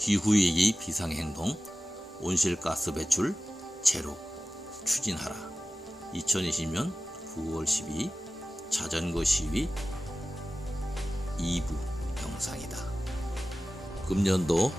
기후위기 비상행동 온실가스 배출 제로 추진하라 2020년 9월 12 자전거 시위 2부 영상이다. 금년도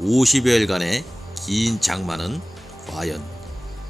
50여일간의 긴 장마는 과연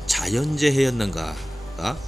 자연재해였는가가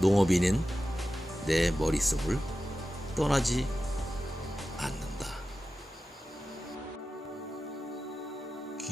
농업인인 내 머릿속을 떠나지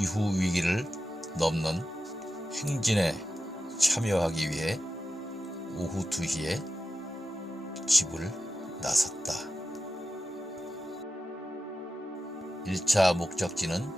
기후 위기를 넘는 행진에 참여하기 위해 오후 2시에 집을 나섰다. 1차 목적지는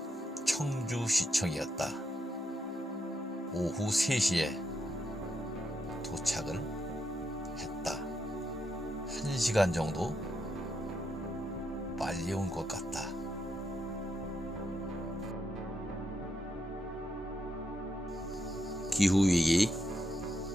청주시청이었다. 오후 3시에 도착을 했다. 1시간 정도 빨리 온 것 같다. 기후위기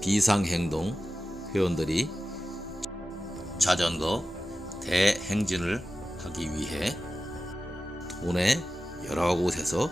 비상행동 회원들이 자전거 대행진을 하기 위해 도내 여러 곳에서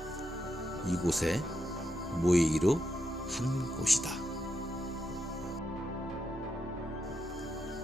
이곳에 모이기로 한 곳이다.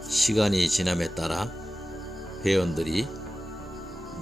시간이 지남에 따라 회원들이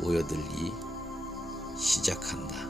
모여들기 시작한다.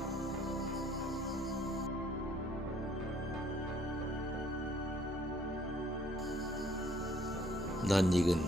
낯익은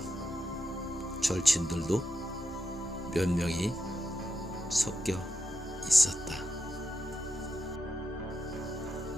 절친들도 몇 명이 섞여 있었다.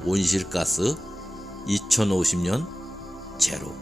온실가스 2050년 제로,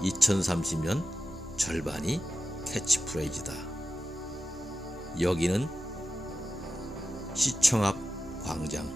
2030년 절반이 캐치프레이즈다. 여기는 시청 앞 광장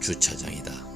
주차장이다.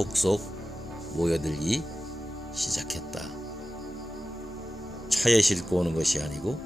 속속 모여들기 시작했다. 차에 싣고 오는 것이 아니고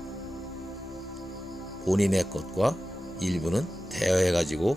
본인의 것과 일부는 대여해 가지고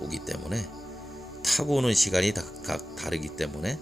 오기 때문에 타고 오는 시간이 다, 각 다르기 때문에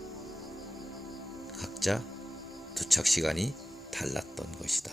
각자 도착 시간이 달랐던 것이다.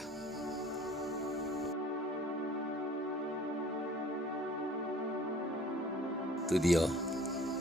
드디어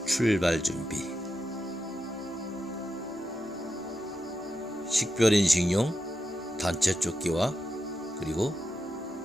출발 준비. 식별인식용 단체 조끼와 그리고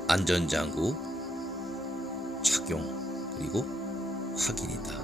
안전장구 착용 그리고 확인이다.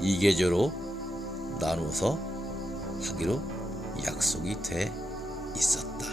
이 계절로 나누어서 하기로 약속이 돼 있었다.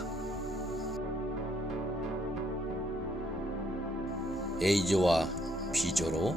A조와 B조로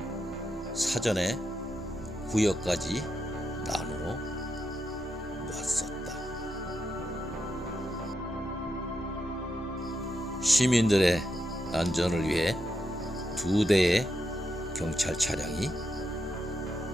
사전에 구역까지 나누어 놓았었다. 시민들의 안전을 위해 두 대의 경찰 차량이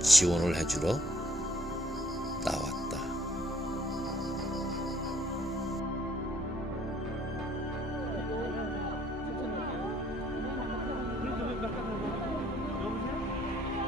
지원을 해주러 나왔다.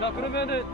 자 그러면은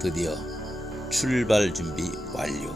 드디어 출발 준비 완료.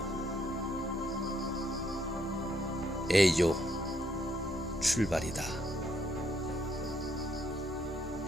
A조 출발이다.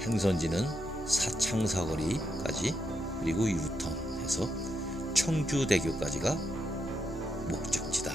행선지는 사창사거리까지 그리고 유턴해서 청주대교까지가 목적지다.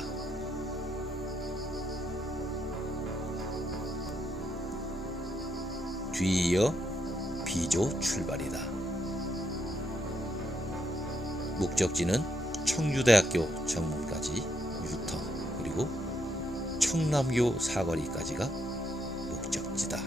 뒤이어 B조 출발이다. 목적지는 청주대학교 정문까지 유턴 그리고 청남교 사거리까지가 목적지다.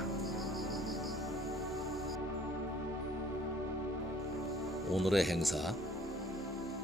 오늘의 행사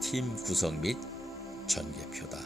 팀 구성 및 전개표다.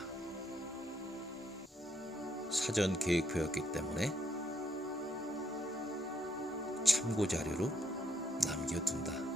사전 계획표였기 때문에 참고 자료로 남겨둔다.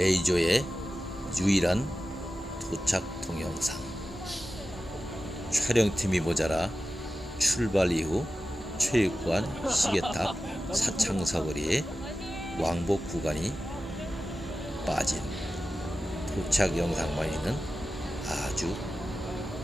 A조의 유일한 도착 동영상. 촬영팀이 모자라 출발 이후 체육관 시계탑 사창사거리의 왕복 구간이 빠진 도착 영상만 있는 아주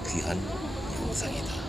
귀한 영상이다.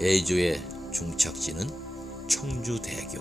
A조의 중착지는 청주대교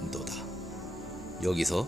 인도다. 여기서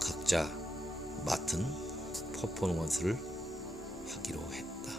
각자 맡은 퍼포먼스를 하기로 했다.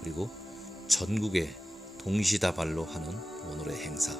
그리고 전국에 동시다발로 하는 오늘의 행사.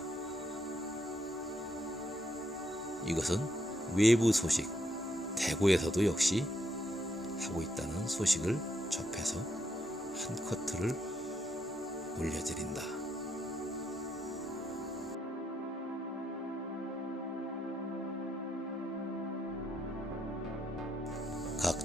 이것은 외부 소식, 대구에서도 역시 하고 있다는 소식을 접해서 한 커트를 올려드린다.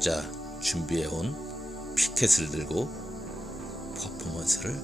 각자 준비해온 피켓을 들고 퍼포먼스를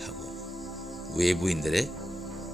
하고 외부인들의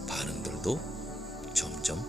반응들도 점점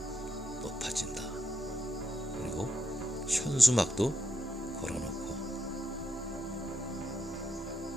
높아진다. 그리고 현수막도 걸어놓고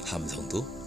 함성도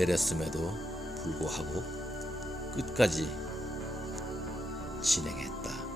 내렸음에도 불구하고 끝까지 진행했다.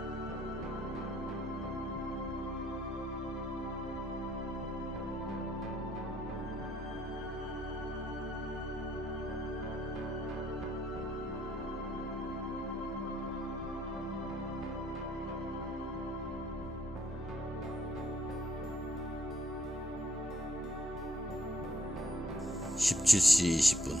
십칠 시 이십 분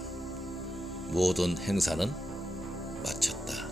모든 행사는 마쳤다.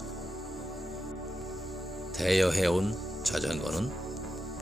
대여해온 자전거는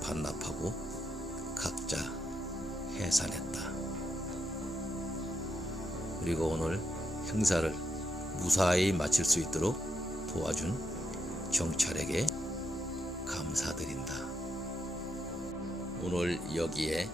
반납하고 각자 해산했다. 그리고 오늘 행사를 무사히 마칠 수 있도록 도와준 경찰에게 감사드린다. 오늘 여기에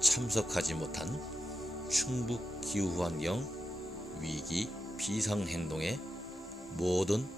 참석하지 못한 충북 기후환경 위기 비상행동의 모든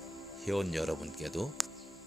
회원 여러분께도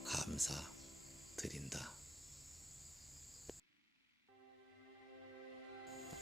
감사드린다.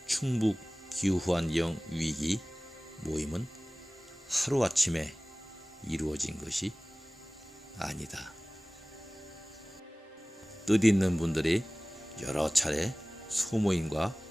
충북 기후환경 위기 모임은 하루아침에 이루어진 것이 아니다. 뜻 있는 분들이 여러 차례 소모임과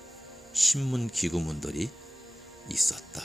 신문 기구문들이 있었다.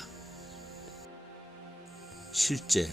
실제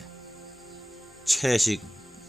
채식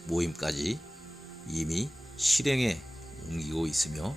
모임까지 이미 실행에 옮기고 있으며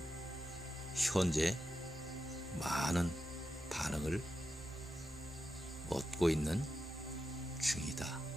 현재 많은 반응을 얻고 있는 중이다.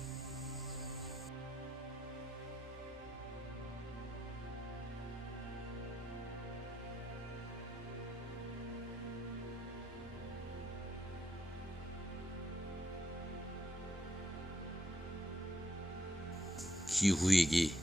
기후위기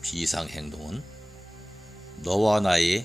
비상행동은 너와 나의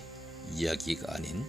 이야기가 아닌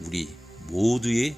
우리 모두의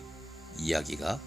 이야기가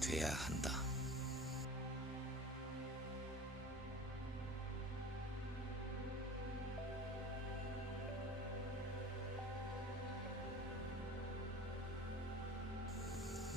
돼야 한다.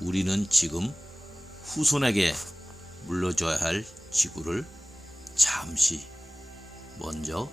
우리는 지금 후손에게 물려줘야 할 지구를 잠시 먼저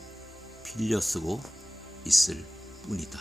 빌려 쓰고 있을 뿐이다.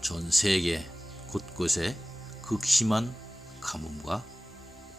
전 세계 곳곳에 극심한 가뭄과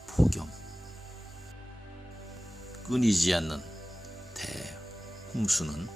폭염, 끊이지 않는 대홍수는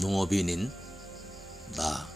농업인인 나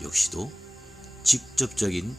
역시도 직접적인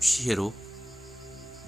피해로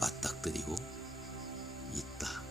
맞닥뜨리고 있다.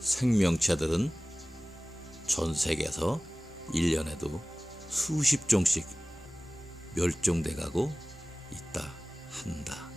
생명체들은 전 세계에서 1년에도 수십 종씩 멸종돼 가고 있다 한다.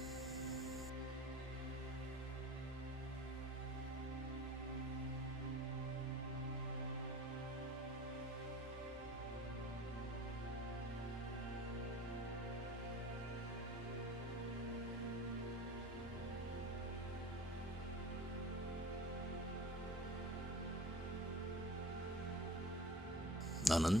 나는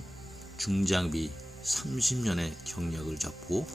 중장비 30년의 경력을 잡고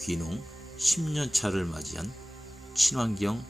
귀농 10년 차를 맞이한 친환경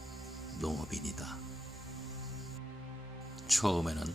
농업인이다. 처음에는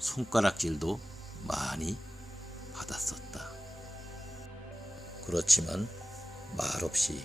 손가락질도 많이 받았었다. 그렇지만 말없이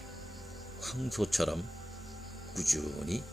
황소처럼 꾸준히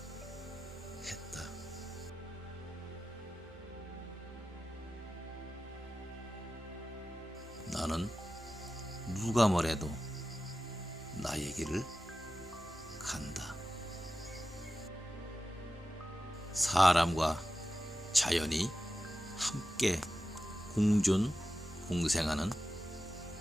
나는 누가 뭐래도 나의 길을 간다. 사람과 자연이 함께 공존 공생하는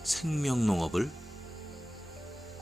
생명농업을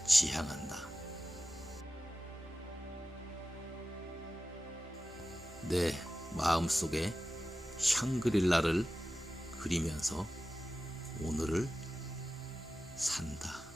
지향한다. 내 마음속에 샹그릴라를 그리면서 오늘을 산다.